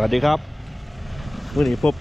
สวัสดีครับมื่อนี้พบ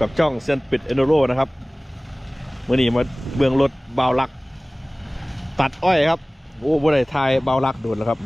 กับช่องเซยนปิดเอโนโรนะครับมื่อนี้มาเบืองรถเบาลัก ตัดอ้อยครับโอ้บ่ได้ทายเบาลักโดนแล้วครับ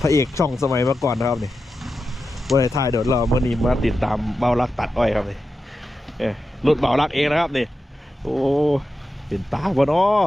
พระเอกช่องสมัยเมื่อก่อนนะครับนี่บ่ได้ทายโดนเราเมื่อนี้มาติดตามเบาลักตัดอ้อยครับนี่รถเบาลักเองนะครับนี่โอ้เป็นตาบ่นาะ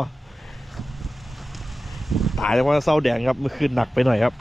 ตายจังว่าเศร้าแดงครับเมื่อคืนหนักไปหน่อยครับ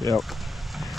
เดี๋ยว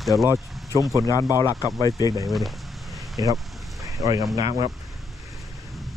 เดี๋ยวรอชมผลงานเบาหลักกับไวเปียงไหนไว้นี่นี่ครับอ้อยงามๆครับ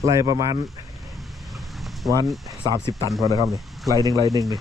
ไรประมาณวันสามสิบตันพอนะครับนี่ไรหนึ่งไรหนึ่งนี่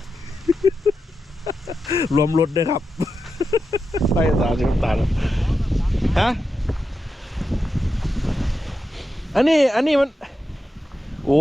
รวมรถด้วยครับไรสามสิบตันฮะอันนี้อันนี้มันโอ้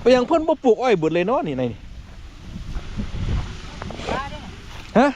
ไปยังเพิ่อนบ่ปลูกอ้อยเบิดเลยเนาะนี่ในนี่ฮะ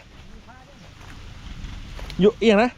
อยู่เอียงนะ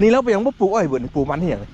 นี่แล้วไปยังบ่ปลูกอ้อยเบิดนี่ปลูกมันเหียงเลย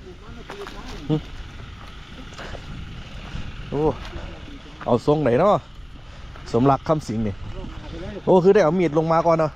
หึโอ้เอาทรงไหนเนาะสมรักคำสิงห์นี่โอ้คือได้เอามีดลงมาก่อนเนาะ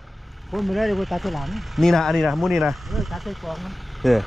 พูดไม่ได้เลยกูตัดทีหลังนี่นะอันนี้นะมุนี่นะเออตัดใส่กล่องมันเออ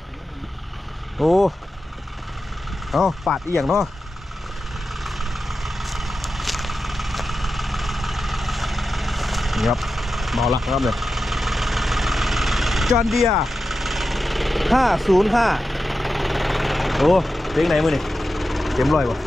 โอ้เอาปาดอีกอย่างเนาะนี่ครับเมาหลักนะครับเนี่ย จอนเดียห้าศูนย์ห้าโอ้เพลงไหนมือนี่เต็มร้อยวะ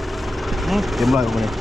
เต็มร้อยวะมือนี่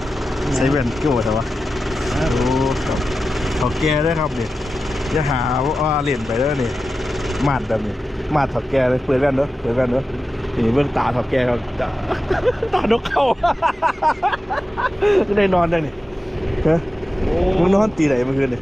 ใส่แว่นเกี่ยวแต่วะโอ้ครับเขาแก่ด้วยครับนี่อย่าหาว่าเล่นไปแล้วนี่มาดแบบนี้มาดถอดแกเลยเปิดแว่นเด้อเปิดแว่นเด้อนี่เบื้องตาถอดแกเขาจะตานกเข้าได้นอนยังนี่ฮะมึงนอนตีไหนเมื่อคืนนี่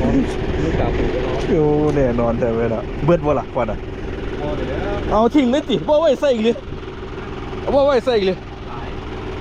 โอ้แน่นอนแต่เว้ยนะเบิดบ่ล่ะควันอะพอเดี๋ยวเอาทิ้งเลยติบ่ไว้ใส่อีกเลยเอาบ่ไว้ใส่อีกเลย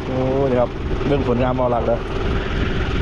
โอ้นี่ครับเรื่องผลงานมาหลักแล้ว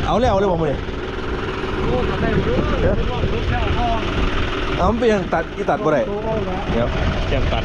เอาแล้วเลยบ่มื้อนี้โอ้ตัดได้รู้เดี๋ยวรอบรถแค่ห้องเอามันเป็นหยังตัดอีตัดบ่ได้โตแล้วเดี๋ยวยังตัด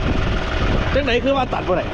จังไหนคือว่าตัดบ่ได้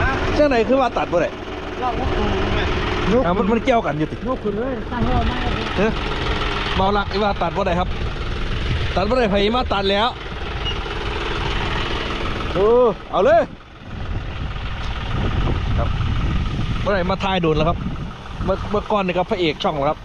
ฮะจังไหนคือว่าตัดบ่ได้รอบรถตูไงอะมันมันเกี่ยวกันอยู่ตินกขึ้นเลยตั้งห้องไม่เอ๊ะ เมาลักอีว่าตัดบ่ได้ครับ ตัดบ่ได้ไผมาตัดแล้วเออเอาเลยครับบ่ได้มาทายโดนแล้วครับเมื่อเมื่อก่อนนี่ครับพระเอกช่องแล้วครับ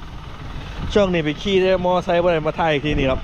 ช่วงนี้ไปขี่ได้มอไซค์บ่ได้มาทายอีกทีนี่ครับ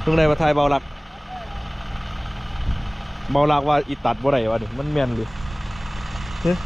เพิ่งได้มาทายเบาลักเบาลักว่าอีตัดบ่ได้วะนี่มันแม่นเลยเฮ้ย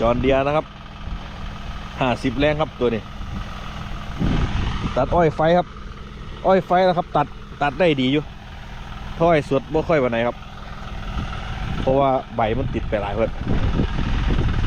จอนเดียนะครับห้าสิบแรงครับตัวนี้ ตัดอ้อยไฟครับ อ้อยไฟแล้วครับ ตัดตัดได้ดีอยู่ถ้อยสวดบ่ค่อยวันไหนครับ เพราะว่าใบมันติดไปหลายเพื่อน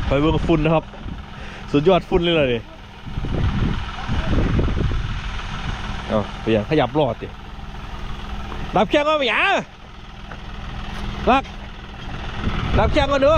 คอยเบิ่งฝุ่นนะครับ สุดยอดฝุ่นเลยเลยเอาไปอย่างขยับรอดดิรับแข้งก็ไม่หยารักรับแข้งก็เนื้อ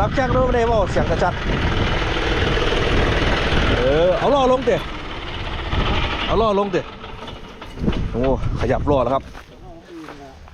รับแข้งดูไม่ได้บอกเสียงกระชัด เออ เอาล่อลงเตะเอาล่อลงเตะโอ้ขยับรอแล้วครับ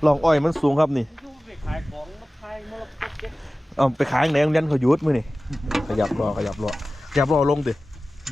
ลองอ้อยมันสูงครับนี่ไปขายของมาขายมรดกเก็บเอาไปขายแหนงยันเขาหยุดมือนี่ขยับรอขยับรอขยับรอลงดิ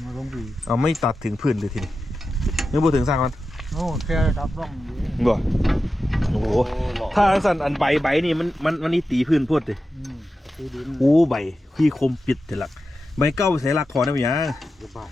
มาลงดีเอาไม่ตัดถึงพื้นเลยทีนี้นึกบ่ถึงสร้างมันโอ้แค่รับร่องดีบ่โอ้โหถ้าสั่นอันใบใบนี่มันมันมันนี่ตีพื้นพวดดิอืมตีดิน โอ้ใบขี้คมปิดเถอะลักใบเก้าใส่ลักคอนะพี่ยาสบาย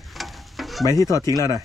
ใบที่ทอดทิ้งแล้วนะ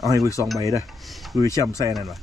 เอาให้กูอีกสองใบเด้อกูไปช่ำใส่นั่นวะ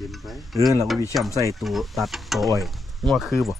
กินไปเออเรากูไปช่ำใส่ตัวตัดตัวอ้อยว่าคือบ่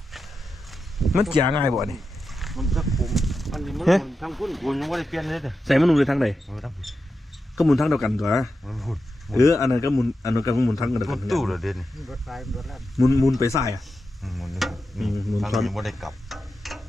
มันเจียง่ายบ่นี่มันจะคุมอันนี้มันเฮ้ทางพุ่นกูยังไม่ได้เปลี่ยนเลยเด้อใส่มันหนุนเลยทั้งใดมันทางก็หมุนทั้งเดียวกันตัวนะมันพุ่นเอออันนั้นก็หมุนอันนั้นก็หมุนทั้งกันเดียวมักันนตู้เหรอเด่นรถไฟรถแล้วหมุนหมุนไปซ้ายอะ อืมมันอืมมันทางซ้อนนี้ไม่ได้กลับ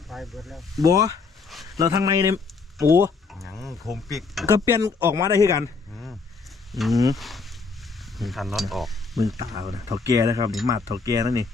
ไฟรถแล้วบัวเราทางในเนี่ยโอ้หยังโคมปิกก็เปลี่ยนออกมาได้คือกัน อืมอืมคันน็อตออกมึงตาเอานะเท่าแก่นะครับนี่มาดเท่าแก่นั่นนี่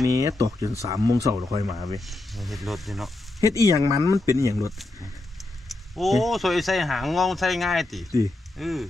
เมียตกจนสามโมงเช้าเราค่อยมาเว้ยมันเห็ดรถอยู่เนาะเฮ็ดอีหยังมันมันเป็นอีหยังรถโอ้สวยใส่หางงองใส่ง่ายติดิเออ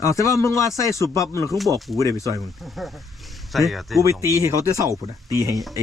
เอาแต่ว่ามึงว่าใส่สุบบับมึงเขาบอกกูได้ไปซอยมึง ใส่เฮ้ยอะกูไปตีให้เขาเตะเสาพุ่นนะตีให้เอ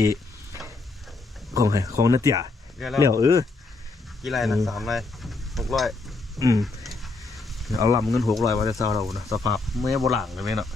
ของใครของนาเตียเดี๋ยวเดี๋ยวเออกี่ไรนะสามไรหกร้อยอืมเอาลำเงินหกร้อยมาจะเศร้าเรานะสภาพไม่โบราณเลยไหมเนาะ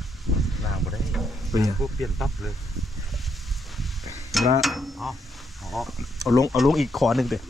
นางบ่ได้เป็นไงพวกเปลี่ยนปั๊บเลยเวลาอ๋อเอาลงเอาลงอีกขอหนึ่งเตะ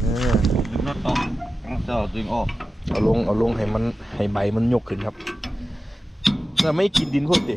เออดึงน็อตออกเจ้าดึงออก เอาลงเอาลงให้มันให้ใบมันยกขึ้นครับแต่ไม่กินดินพวกติ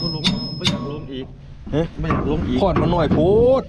ก็ลงไม่อยากลงอีกเฮ้ยไม่อยากลงอีกขอดมันหน่อยโพด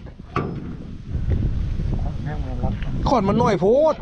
แม่งมารับขอดมันหน่อยโพด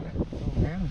แม่ง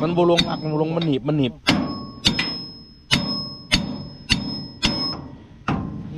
มันโบลงอักมันบ่ลงมันหนีบมันหนีบ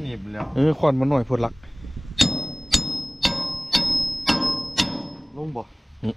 หนีบแล้วเออขอดมันหน่อยโพดลัก ลงบ่ อืม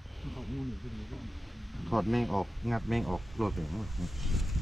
ถอดแม่งออก งัดแม่งออกโหลดไปหมด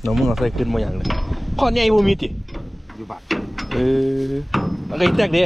เนาะมึงเอาใส่ขึ้นมาอย่างเลยขอดใหญ่บ่มีติอยู่บัตรเออแล้วก็อีกแตกเด้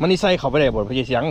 มันนี่ใส่เข้าไปได้บ่พี่เสียง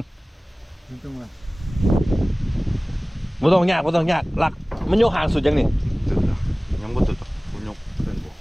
บ่ต้องยากบ่ต้องยากลัก มันยกห่างสุดยังนี่ตึกเหรอยังบ่ตึกหรอกบ่ยกเส้นบ่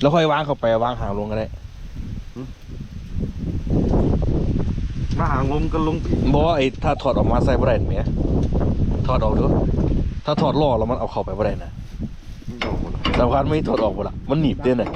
แล้วค่อยวางเข้าไปวางห่างลงก็ได้มาหางลมก็ลงอีกบอกว่าไอ้ถ้าถอดออกมาใส่บ่ได้เห็นไหม ถอดออกดูถ้าถอดล่อแล้วมันเอาเข้าไปบ่ได้นะมันออกหมดแล้วสำคัญไม่ถอดออกบ่ละมันหนีบเด้น่ะ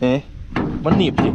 เอ๊ะมันหนีบดิ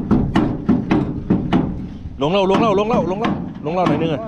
ลงแล้วลงแล้วลงแล้วลงแล้วลงแล้วหน่อยนึงอะ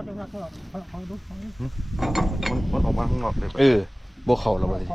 มันมันออกมาข้างนอกเลยเออบ่เข้าแล้วบ่สิ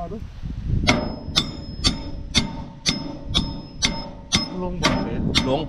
ลงบ่เลยลง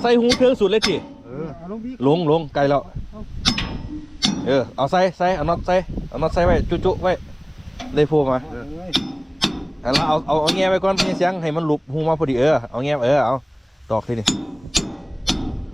ใส่หูเครื่องสุดเลยจิเออลงลงไกลแล้ว เออ เอาใส่ใส่เอาน็อตใส่เอาน็อตใส่ไว้ จุจุไว้ได้พูมาเอาละเอา เอาเอาแง่ไปก่อนพี่เสียงให้มันหลุบหูมาพอดีเออ เอาแง่เออ เอาตอกทีนี่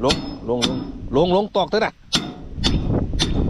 ลงลงลงลงลงตอกเถอะนะ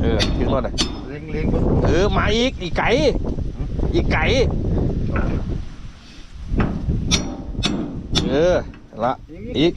เออถึงรอดเลยเล็งเล็งก็เออ มาอีก อีกไก่ อีกไก่ เออ ละ อีก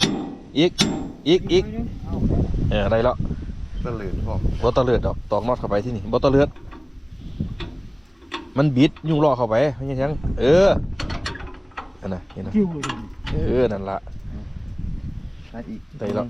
อีก อีก อีก เออ ได้แล้ว ตะลืนพร้อมบอตะเลือดดอกตอกน็อตเข้าไปที่นี่บอตะเลือดมันบิดยุ่งล่อเข้าไปพี่เสียงเอออันน่ะเห็นไหมเออนั่นละได้อีกได้แล้ว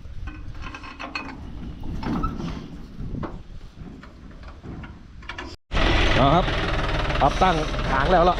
เอาครับปรับตั้งหางแล้วล่ะ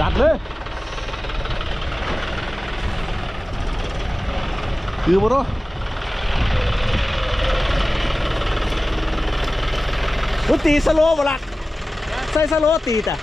จัดเลยคือบ่เนาะ กูตีสโลว์บ่ล่ะใส่สโลว์ตีแต่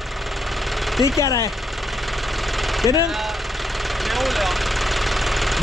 ตีแกไหนเดี๋ยวนึงเร็วเลย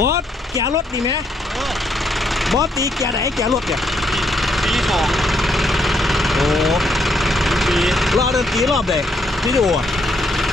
บอสแกรถนี่ไหมบอสตีแกไหนแกรถเนี่ยปีสองโอ้ปีรอบเดินตีรอบเลยพี่ดูอะ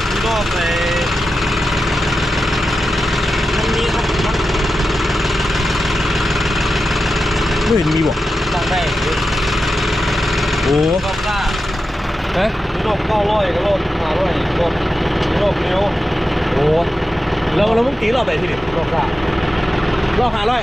ปีรอบเลยมันมีทั้งมันไม่เห็นมีบ่ตั้งได้ โอ้รอบกล้าเอ๊ะรอบเก้าร้อยก็รอบห้าร้อยรอบรอบเร็วโอ้แล้วแล้วมึงตีรอบไหนทีนี่รอบกล้ารอบหาร้อย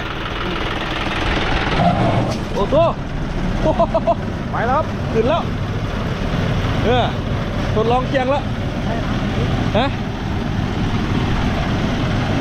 โอ้โหโอ้โหไปแล้วครับขึ้นแล้วเออทดลองเคียงแล้วฮะ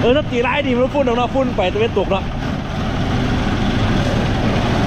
เออถ้าตีร้ายดีมันฟุ้นออกเนาะฟุ้นไปตะเวนตกเนาะ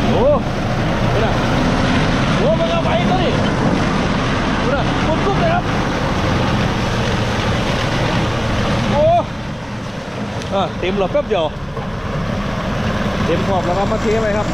โอ้ไม่ได้โอ้มั นเอาไปก็ดิไม่ได้ปุ๊บปุ๊บเลยครับโอ้อะเต็มแล้วแป๊บเดียวเต็มขอบแล้วก็มาเทไว้ครับ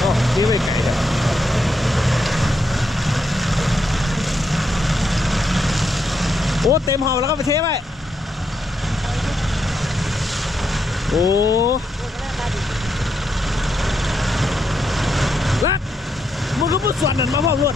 โอ้เทไว้ไก่เลยโอ้เต็มหอบแล้วก็ไปเทไว้โอ้ลัก มึงก็พูดส่วนนั้นมาพ่อรวด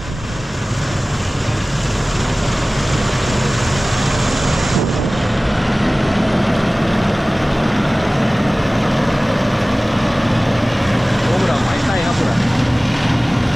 โอ้มันเอาไม้ใต้ครับคุณอะ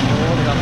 โอ้นี่ครับ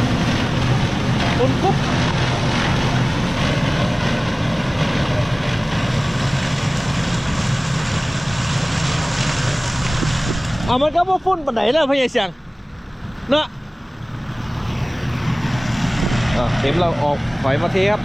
ต้นกุ๊บเอามันก็บ่ฟุ้นปานไหนแล้วพะยายเสียงเนาะอะ เต็มเราออกถอยมาเทครับ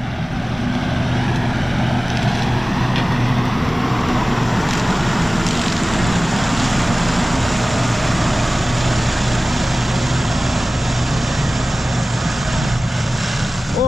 โอ้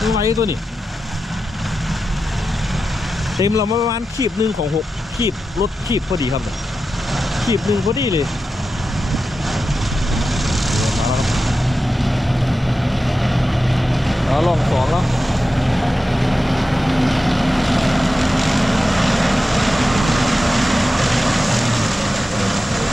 ยังไหวตัวนี้เต็มเรามาประมาณขีบหนึ่งของหกขีบรถขีบพอดีครับขีบหนึ่งพอดีเลยมาแล้วครับ เอาลองสองแล้ว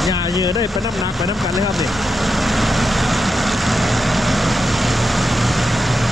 อย่าเยอะได้ไปน้ำหนักไปน้ำกันเลยครับเนี่ย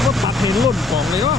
ก็ตัดเห็นล่นของเลยวะ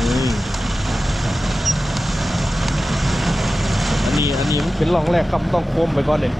อืมอันนี้อันนี้มันเป็นร่องแรกครับต้องโค้มไปก่อนเลย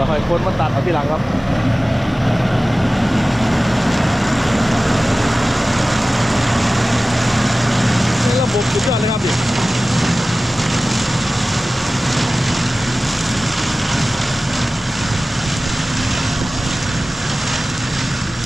เราค่อยโค้นมาตัดเอาทีหลังครับนี่ระบบสุดยอดเลยครับดิ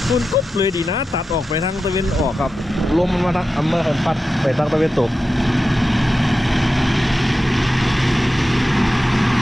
คุณกุ๊บเลยดีนะ ตัดออกไปทางตะเวนออกครับ ลมมันมาทางอำเภอหันพัดไปทางตะเวนตก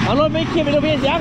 เอารถไม่ขีบไปเลยพี่เสียง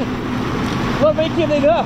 รถไม่ขีบเลยเด้อ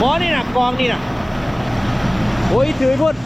บอนี่นะกองนี่นะโอ้ยถือพุ่น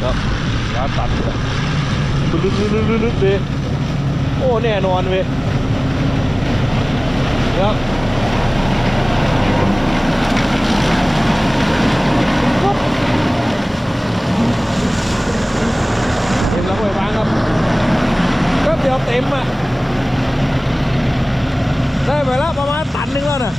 ครับร้านตัดลึกลึกลึกลึกลึกเลย แน่นอนเว้ยครับเต็มแล้วไปวางครับแป๊บเดียวเต็มอะ ได้ไปแล้วประมาณตันหนึงแล้วน่ะ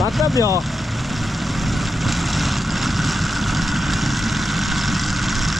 ตัดแป๊บเดียว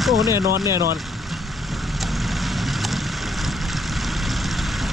โอ้แน่นอนแน่นอน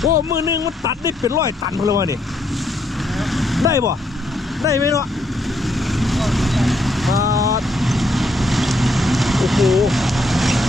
โอ้มือหนึงมันตัดได้เป็นร้อยตันพลววะนี่ได้บ่ได้ไหมเนาะมาโอ้โห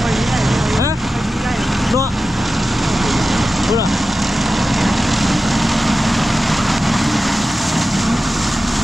ไปนี่ได้ฮะไปนี่เนาะ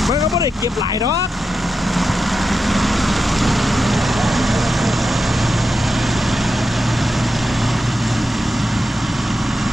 มันก็ไม่ได้เก็บหลายดอก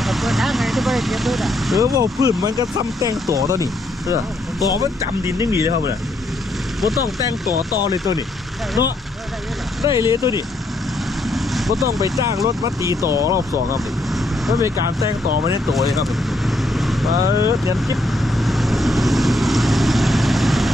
กับเปิดทาง ไหนจะไปเก็บด้วยอะเออว่าพื้นมันก็ซ้ำแต่งต่อตัวนี่เออต่อมันจำดินยังดีเลยครับเนี่ยบ่ต้องแต่งต่อต่อเลยตัวนี้เนาะได้เยอะหรอได้เลยตัวนี้ก็ต้องไปจ้างรถมาตีต่อรอบสองครับไม่เป็นการแต่งต่อมาในตัวเลยครับเออเนียนจิ๊บ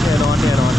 แน่นอนแน่นอน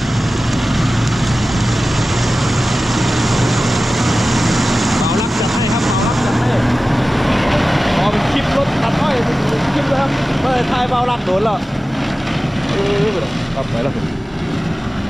เมารักจัดให้ครับเมารักจัดให้พอเป็นคลิปรถตัดอ้อยเป็นคลิปแล้วครับเมื่อทายเมารัก โดนแล้วเออครับไปแล้วผม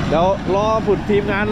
เดี๋ยวรอผุดทีมงาน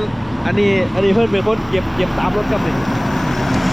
อันนี้อันนี้เพื่อนเป็นคนเก็บเก็บตามรถครับนี่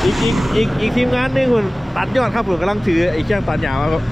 อีกอีกอีกอีกทีมงานหนึงคุณตัดยอดครับผมกำลังถือไอ้เครื่องตัดหญ้ามาครับ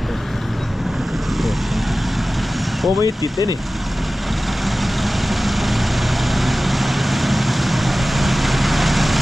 โอ้ไม่ติดได้นี่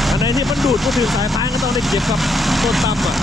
อันไหนที่มันดูดก็ถือสายพานก็ต้องได้เก็บครับต้นต่ำอะ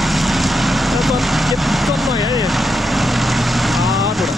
แล้วต้นเก็บต้นหน่อยนะนี่อ๋อดูนะ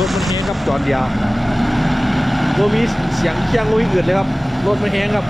รถมันแห้งครับจอดเดียวรถมีเสียงเคียงรถมีอื่นเลยครับรถมันแห้งครับ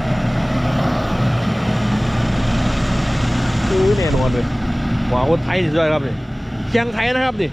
คือแน่นอนเลยหว่าคนไทยนี่ด้วยครับนี่เคียงไทยนะครับนี่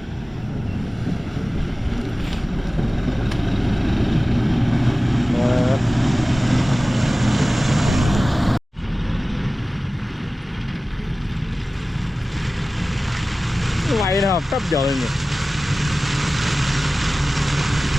ไวนะครับแป๊บเดียวเองนี่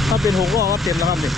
ถ้าเป็นหกล้อก็เต็มแล้วครับเนี่ย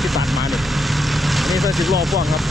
ที่ตัดมาเนี่ยอันนี้ใส่สิบล้อพ่วงครับ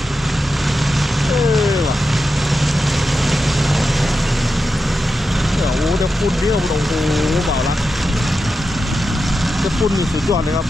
เออว่ะเดี๋ยวโอ้จะปุ่นเดียวโอ้โหเบาละจะปุ่นอยู่สุดยอดเลยครับ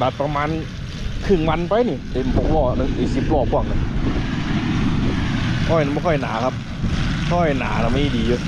บาประมาณ ครึ่งวันไปนี่เต็มหกล้อนึงอีสิบล้อพ่วงเลยอ้อยมันไม่ค่อยหนาครับอ้อยหนาแล้วไม่ดีอยู่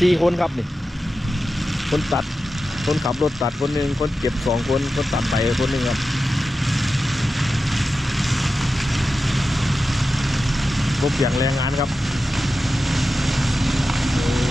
สี่คนครับนี่ คนตัด คนขับรถตัดคนหนึ่งคนเก็บสองคน คนตัดไปคนหนึ่งครับบบเบี่ยงแรงงานครับ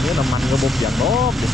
เออน้ำมันก็บบเบี่ยงเนอกดิ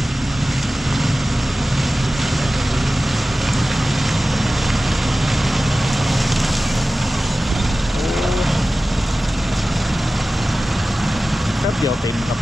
แป๊บเดียวเต็มครับ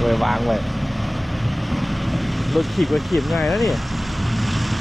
ไว้วางไว้ รถขีดก็ขีดง่ายแล้วนี่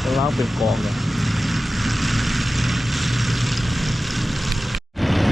ต้องล้างเป็นกองเลย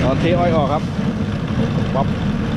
เอาเทอ้อยออกครับป๊อป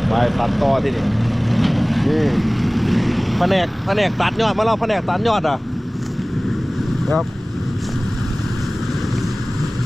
ไปตัดต่อที่นี่นี่แผนกแผนกตัดยอดมาเราแผนกตัดยอดอะครับ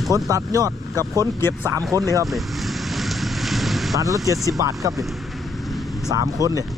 คนตัดยอดกับคนเก็บสามคนนี่ครับนี่ตัดละเจ็ดสิบบาทครับนี่สามคนเนี่ย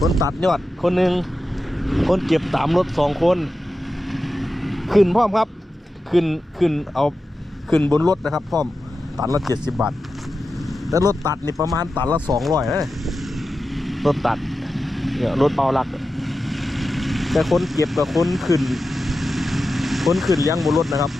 คนตัดยอดคนหนึ่ง คนเก็บตามรถสองคน ขึ้นพร้อมครับ ขึ้นขึ้นเอาขึ้นบนรถนะครับพร้อมตันละเจ็ดสิบบาทแล้วรถตัดนี่ประมาณตันละสองร้อยนะเนี่ยรถตัดเนี่ยรถเบาหลัก แต่คนเก็บกับคนขึ้น คนขึ้นเลี้ยงบนรถนะครับ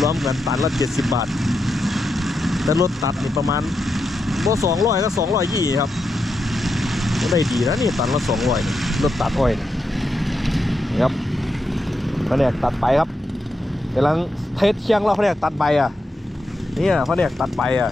รวมกันตันละเจ็ดสิบบาท แต่รถตัดนี่ประมาณบ่สองร้อยก็สองร้อยยี่ครับ ได้ดีนะนี่ตันละสองร้อย รถตัดอ้อยนี่ครับแผนกตัดใบครับกำลังเทสเชียงเราแผนกตัดใบอะเนี่ยแผนกตัดใบอะ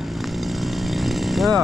เออ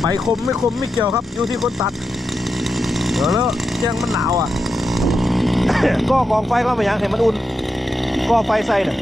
ใบคมไม่คมไม่เกี่ยวครับ อยู่ที่คนตัดเดี๋ยวแล้วเชียงมันหนาวอะ ก็กองไฟก็ไม่ยังเห็นมันอุ่นก็ไฟใส่น่ะ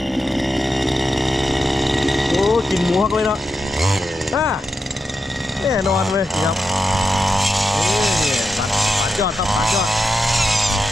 โอ้กินหมูฮักเลยเนาะอ่าแน่นอนเลยนะครับ ยอดครับตัดยอด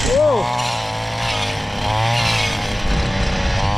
โอ้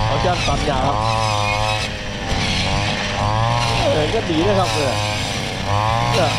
เขาจะตัดยาครับเออก็ดีนะครับเออเออ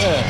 เออ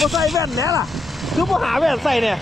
มาใส่แว่นเนี้ยล่ะคือมาหาแว่นใส่เนี่ย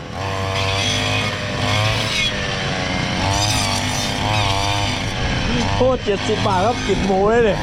โคตรเจ็ดสิบบาทครับกินหมูเลยเนี่ย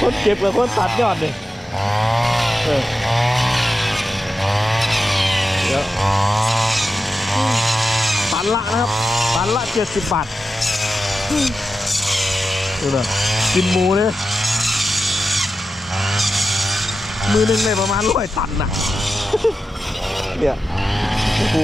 คนเก็บกับคนตัดยอดเนี่ยเออเดี๋ยวตันละนะครับตันละเจ็ดสิบบาทดูนะกินหมูเนี่ยมือหนึ่งเลยประมาณร้อยตันน่ะเนี่ยโอ้โห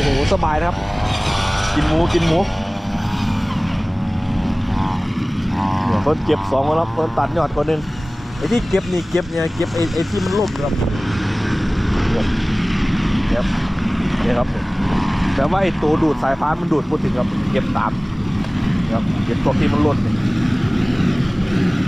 อ้โห สบายนะครับ กินหมูกินหมูเนี่ยคนเก็บสองคนครับคนตัดยอดคนหนึ่งไอ้ที่เก็บนี่เก็บเนี่ยเก็บไอ้ไอ้ที่มันล่มครับเนี่ยเนี่ยครับเนี่ยครับแต่ว่าไอ้ตัวดูดสายพานมันดูดพูดถึงครับ เก็บตามนะครับเก็บตัวที่มันล่นนี่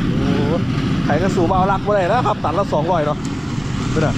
โอ้โหใครก็สูบเอาลักมาเลยนะครับ ตัดละสองร้อยเนาะไม่ได้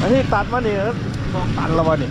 อันที่ตัดมาเนี่ยสองตันล้ววะนี่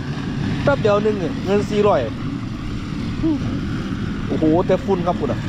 แป๊บเดียวหนึงเนี่ยเงินสี่ร้อยโอ้โหแต่ฝุ่นครับฝุ่นอะ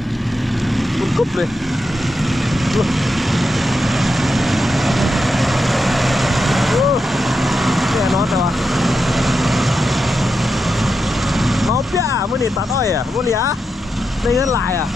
มันกรุบเลยโอ้แน่นอนแต่ว่าเมาเปี้ยมื่อนี่ตัดอ้อยอะมื่อเหลียในเงินหลายอะ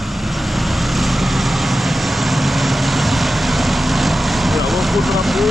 เดี๋ยวว่าคุณครับกู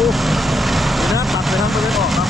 นี่นะตัดไปทางตะเวนออกครับ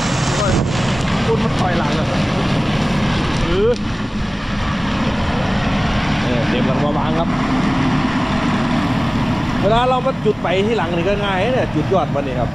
โอ้ยคุณมันถอยหลังอะเออเนี่ยเต็มหลังมาบางครับ เวลาเรามาจุดไปที่หลังนี่ก็ง่ายเนี่ยจุดยอดวันนี้ครับ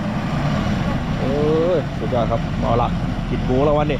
เออสุดยอดครับเอาละกินหมูแล้ววันนี้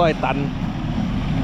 ร้อยตัน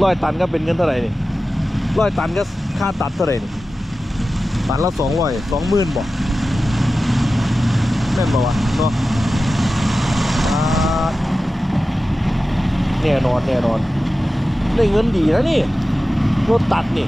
ร้อยตันก็เป็นเงินเท่าไหร่นี่ร้อยตันก็ค่าตัดเท่าไหร่นี่ตันละสองร้อยสองหมื่นบอกแน่นบอกวะเนาะอ่า แน่นอนแน่นอนได้เงินดีนะนี่รถตัดนี่